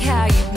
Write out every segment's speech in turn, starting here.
how you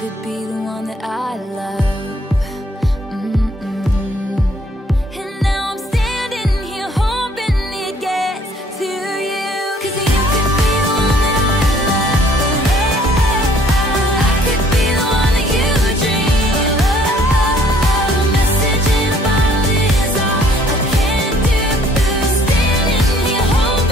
could be the one that I love.